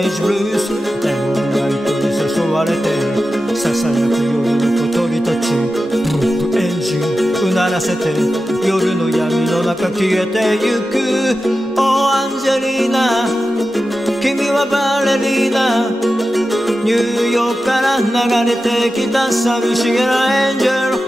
ージブルース。レモンライトに誘われてささやく夜の小鳥たち。プープエンジンうならせて夜の闇の中消えてゆく。おアンジェリーナ君はバレリーナ。ニューヨークから流れてきた寂しげなエンジェル。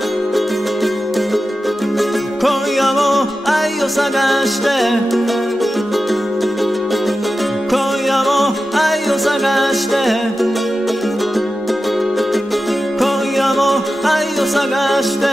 今夜も愛を探して探して。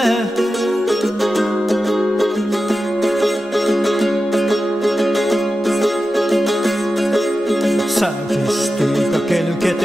サーキシティ駆け抜けて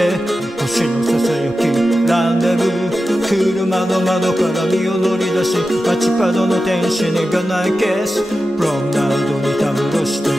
星のささやきランデブー。車の窓から身を乗り出し街角の天使にがないケース。プロムナードにたむろしてる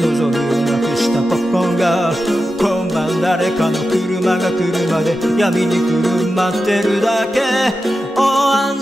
望みをなくしたポッコンが今晩誰かの車が来るまで闇にくるまってるだけ。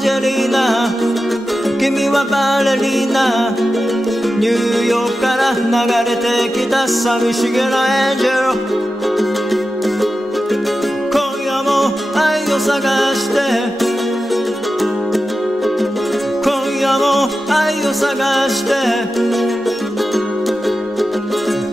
ジェリーナ君はバレリーナニューヨークから流れてきた寂しげなエンジェル。今夜も愛を探して。今夜も愛を探して。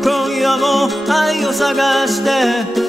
今夜も愛を探して。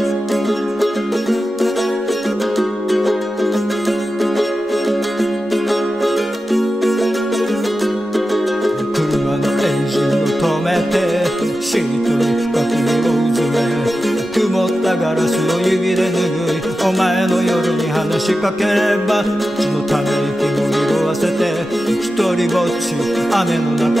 シートに深く身をうずめ曇ったガラスを指で拭いお前の夜に話しかければ血のため息も色あせて一人ぼっち雨の中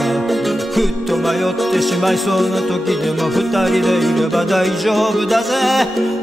ふっと迷ってしまいそうな時でも二人でいれば大丈夫だぜ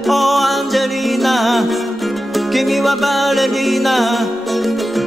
おアンジェリーナ君はバレリーナ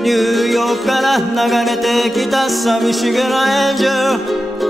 ニューヨークから流れてきた寂しげなエンジェル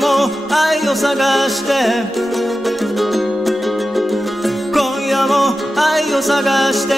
も愛を探して。今夜も愛を探して。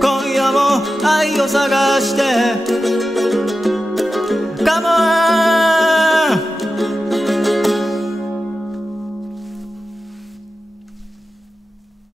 今夜も愛を探して。